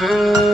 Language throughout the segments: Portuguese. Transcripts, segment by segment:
Música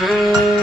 Música